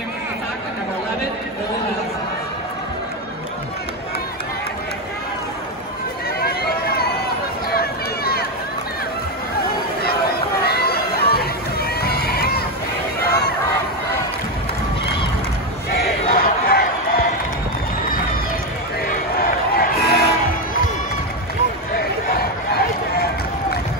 Everyone's going to talk, but I love it.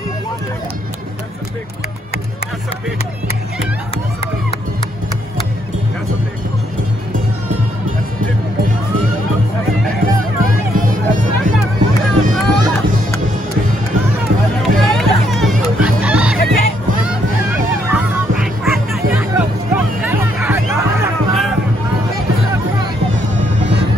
That's a big one. That's a big one.